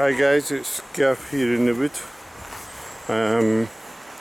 Hi guys, it's Gav here in the wood. Um,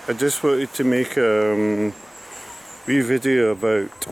I just wanted to make a um, wee video about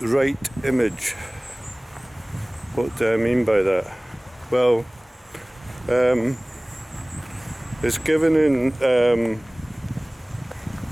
right image. What do I mean by that? Well, um, it's given in, um,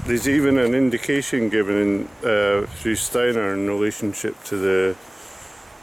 there's even an indication given in, uh, through Steiner in relationship to the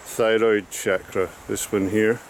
thyroid chakra, this one here.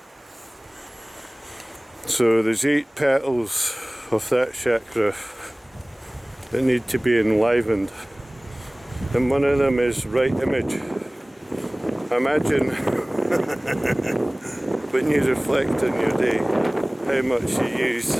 So there's eight petals of that chakra that need to be enlivened. And one of them is right image. Imagine when you reflect on your day how much you use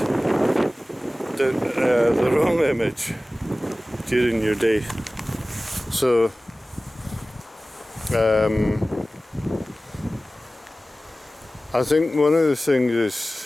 the, uh, the wrong image during your day. So um, I think one of the things is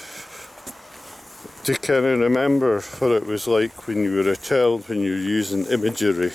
to kind of remember what it was like when you were a child, when you were using imagery.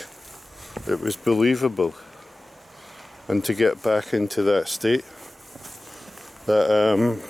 It was believable. And to get back into that state. That um,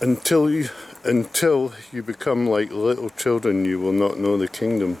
until you until you become like little children you will not know the kingdom.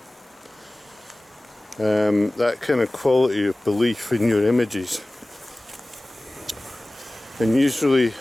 Um, that kind of quality of belief in your images. And usually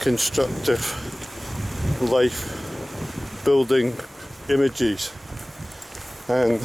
constructive life building images. And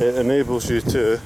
it enables you to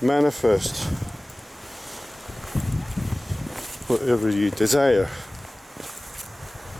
manifest whatever you desire.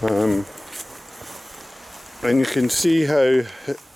Um, and you can see how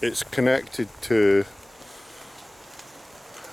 it's connected to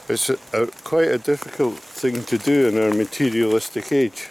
it's a, a, quite a difficult thing to do in our materialistic age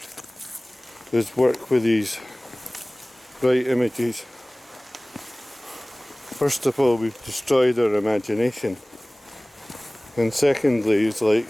is work with these bright images. First of all, we've destroyed our imagination. And secondly, it's like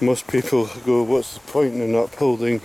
most people go, what's the point in upholding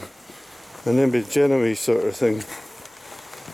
an image anyway, sort of thing.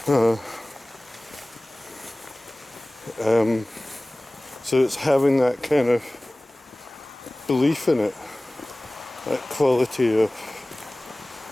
Uh, um, so it's having that kind of belief in it, that quality of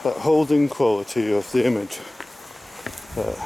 that holding quality of the image that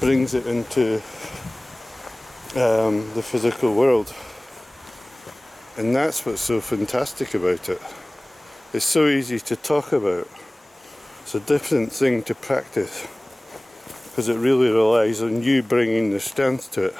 brings it into um, the physical world. And that's what's so fantastic about it. It's so easy to talk about. It's a different thing to practice because it really relies on you bringing the strength to it.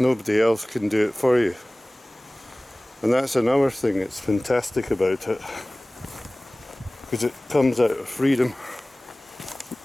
Nobody else can do it for you. And that's another thing that's fantastic about it because it comes out of freedom,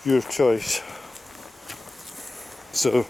your choice. So,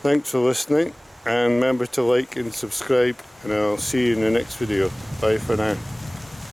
thanks for listening, and remember to like and subscribe, and I'll see you in the next video. Bye for now.